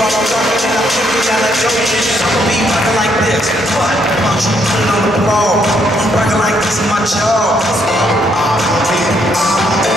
while I'm running and I'm kicking out like Jokic. I'ma be rocking like this. What? Why don't you put it on the floor? I'm rocking like this in my jaw. I'm